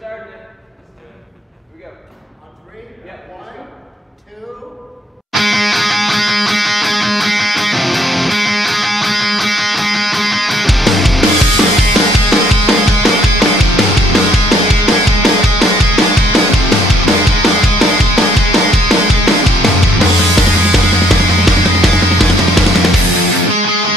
starting it. Let's do it. Here we go. On three, yep, one, two.